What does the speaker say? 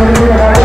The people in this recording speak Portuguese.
Obrigado.